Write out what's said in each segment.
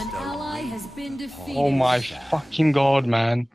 An ally has been oh defeated. Oh my fucking god, man.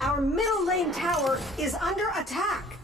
Our middle lane tower is under attack.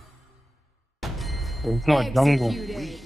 It's not a jungle. Executed.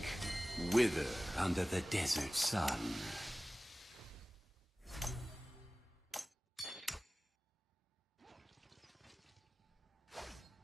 Wither under the desert sun.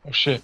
Oh shit.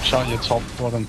Watch out your top bottom.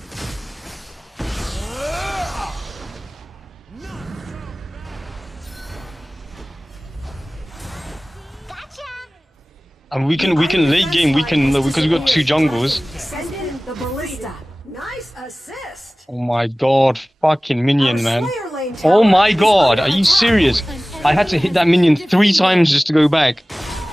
And we can we can late game we can because we got two jungles. Send in the ballista. Nice assist. Oh my god, fucking minion man. Slayer lane oh tower Oh my god, are you serious? I had to hit that minion three times just to go back.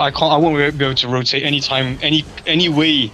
I can't I won't be able to rotate anytime any any way.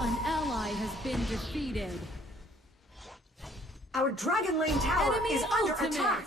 An ally has been defeated. Our dragon lane tower Enemy is under attack.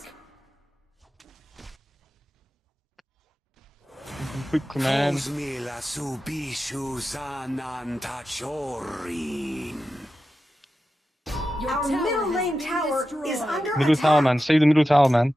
Quick man. Kozmila subishu sanantachorin. Your Our middle lane tower is destroyed. under Middle attack. tower man, save the middle tower man.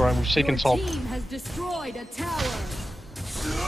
Alright, we've taken Your top. team has destroyed a tower.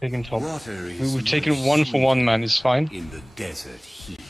Taken top. We- is We've taken more one for one man, it's fine. In the desert heat.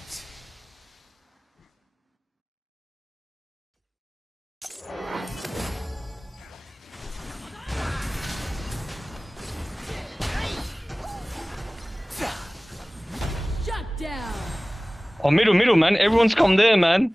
Shut down. Oh middle, middle man, everyone's come there man.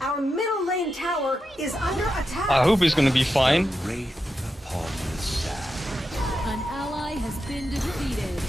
Our middle lane tower is under attack. I hope it's gonna be fine. Wraith upon the sand. An ally has been defeated.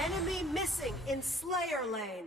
Enemy missing in Slayer lane.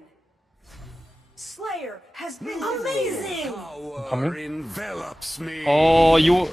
Slayer has been amazing. Power Coming. envelops me. Oh you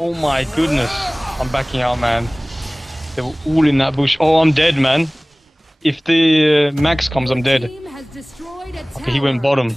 Oh my goodness. I'm backing out man. They were all in that bush. Oh I'm dead man. If the uh, max comes I'm dead. Team has destroyed a tower. Okay, he went bottom.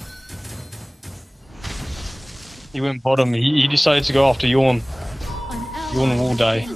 He went bottom. He, he decided to go after Yawn. An ally Yawn will has die.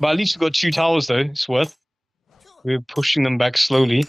But at least we've got two towers though. It's worth. We're pushing them back slowly.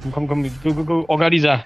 Come, come, come. Go, go, go. Ogariza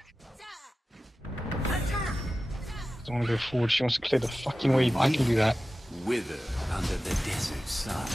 Don't want to go forward. She wants to clear the fucking wave. I can do that. Wither under the desert sun.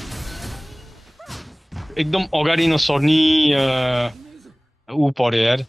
एकदम अगाडि नसर्ने अ, ऊ पर्यो यार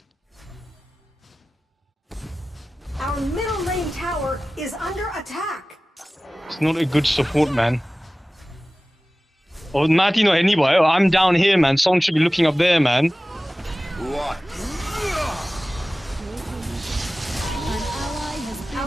Our middle lane tower is under attack. It's not a good support, man. Oh, माथि नहेर्ने भयो I'm down here, man. Someone should be looking up there, man.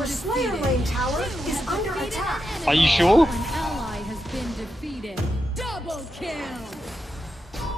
Slayer Lane tower is under attack. Are you sure? An ally has been defeated. Double kill.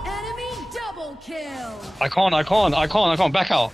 Enemy double kill. I can't. I can't. I can't. I can't. Back out.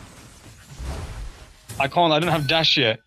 I can't. I don't have dash yet.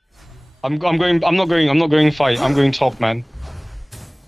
I'm. I'm going. I'm not going. I'm not going fight. I'm going top, man.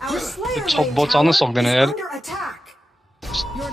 The top bot's on the sock, then, yaar.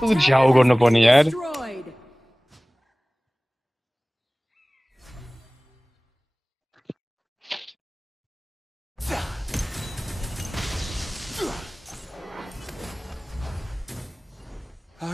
Kuzh jao gorna head? yaar.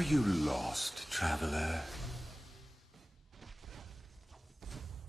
You lost, traveler?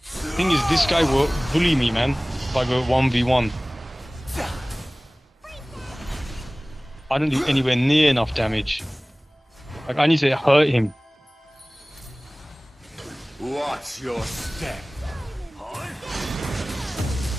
Thing is, this guy will bully me, man. If I go 1v1. I don't do anywhere near enough damage. Like, I need to hurt him. Watch your step.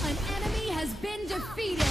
An enemy has been defeated.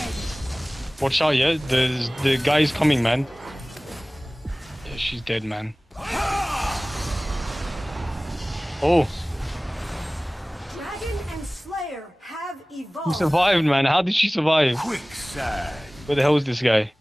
Watch out, yeah? The, the guy's coming, man she's dead, man. Oh. Dragon and Slayer have evolved. Who survived, man? How did she survive? Quicksand. Where the hell is this guy?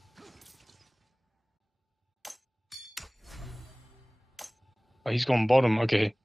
Oh, he's gone bottom. Okay.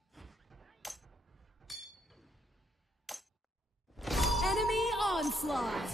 Enemy onslaught.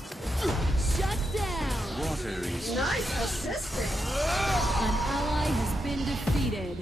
Shut down. Water is nice assisting. An ally been defeated.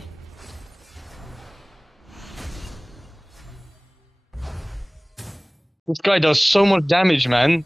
This guy does so much damage, man.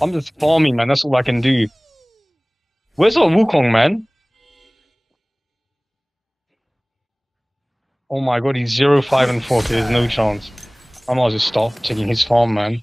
I'm just farming, man. That's all I can do. Where's our Wukong, man? Oh my god, he's 0, 5, and 4. There's no chance. I might well stop taking his farm, man.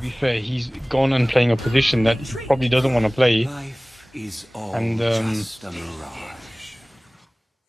Be fair, he's gone and playing a position that he probably doesn't want to play. Life is And, um, just a mirage.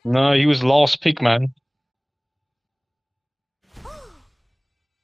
No, he was last pick, man.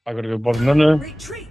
I gotta go bottom. No, no. Retreat.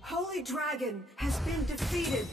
Holy Dragon has been defeated.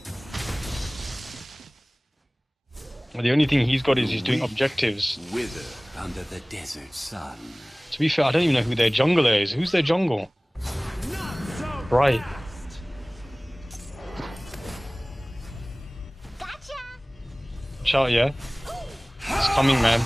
The only thing he's got is he's doing objectives. Wither under the desert sun. To be fair, I don't even know who their jungler is. Who's their jungle? Right. Watch out, yeah? It's coming, man.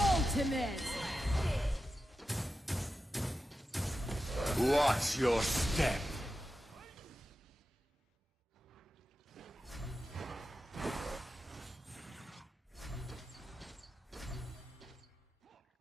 Ultimate. Watch your step.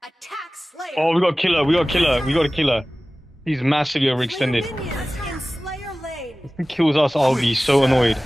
Attack Slayer. Oh, we got a killer. We got a killer. We got a killer. He's massively overextended. minions in Slayer Lane. If he kills us, I'll be so annoyed.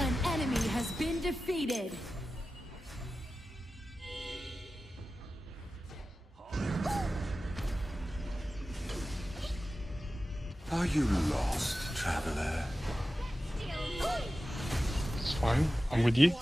An enemy has been defeated. Are you lost, traveler? It's fine. I'm with you.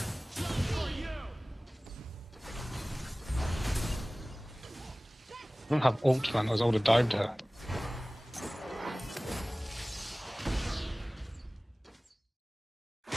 I don't have ult, man. I was able to dive to her. An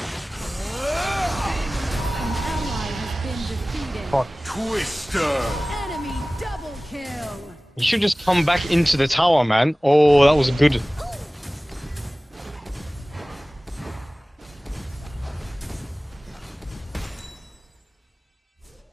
ally has been defeated. Fuck. Twister! Enemy double kill. You should just come back into the tower, man. Oh, that was good.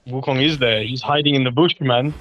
Wukong is there. He's hiding in the bush, man.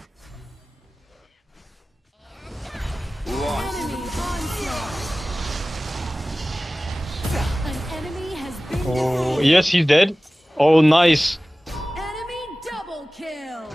Oh, yes, he's dead. Oh, nice. Enemy double kill.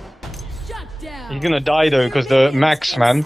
Shut down. He's gonna die though, because the max, man.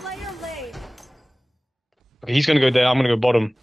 Okay, he's gonna go there. I'm gonna go bottom.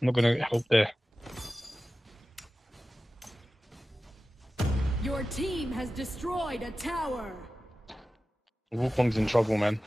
I'm not gonna help there. Your team has destroyed a tower. Wukong's in trouble, man.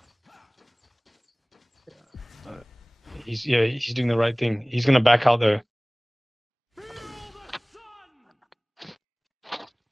He's yeah, he's doing the right thing. He's gonna back out though.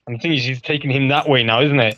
And the thing is, he's taking him that way now, isn't it?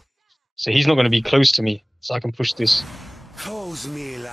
So he's not gonna be close to me, so I can push this.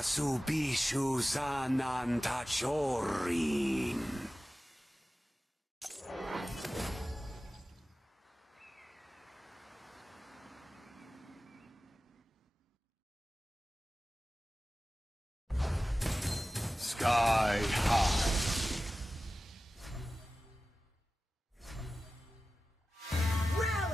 Subishu sanantachorin.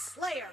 Slayer.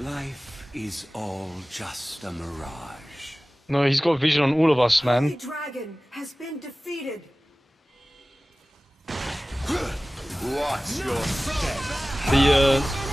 Life is all just a mirage. No, he's got vision on all of us, Holy man. Dragon has been defeated. Watch your step. The uh,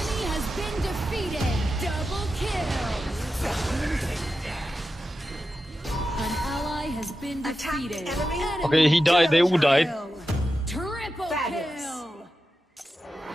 has been defeated. enemy. Enemy Okay, he died. They all died. Triple kill.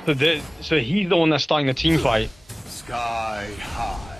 so, so he's the one that's starting the team fight. Sky high.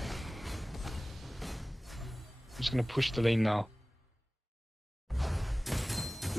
I'm just gonna push the lane now.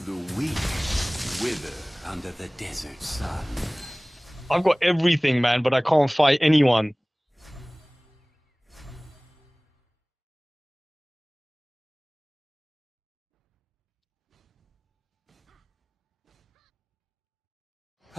The weak wither under the desert sun. I've got everything, man, but I can't fight anyone.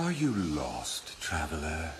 Are you lost, traveler?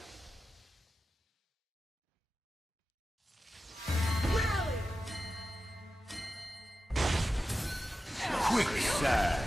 Quicksand!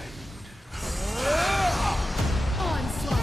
Onslaught.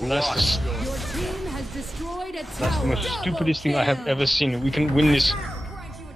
And that's the, s- Your team has destroyed a tower. that's the most stupidest thing I have ever seen. We can win this.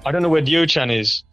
I don't know where Dio-chan is.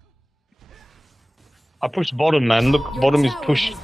I pushed bottom, man. Look, bottom is pushed.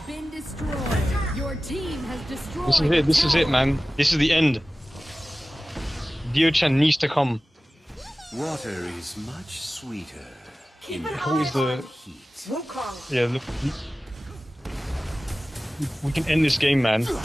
This is it. This is it, man. This is the end. Dio-chan needs to come. Water is much sweeter Keep an Who is the? heat. Wukong. Yeah, look. We can end this game, man. Your team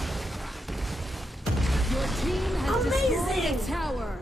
has destroyed a Amazing. tower.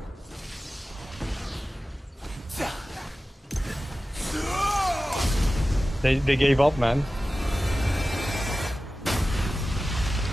They they gave up, man.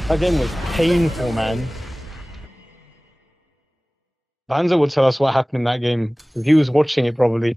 That game was painful, man. Banza will tell us what happened in that game. He was watching it probably.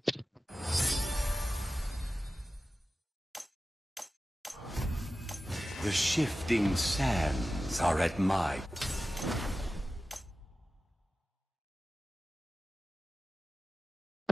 The shifting sands are at my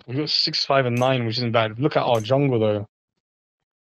We got six, five, and nine, which isn't bad. Look at our jungle though.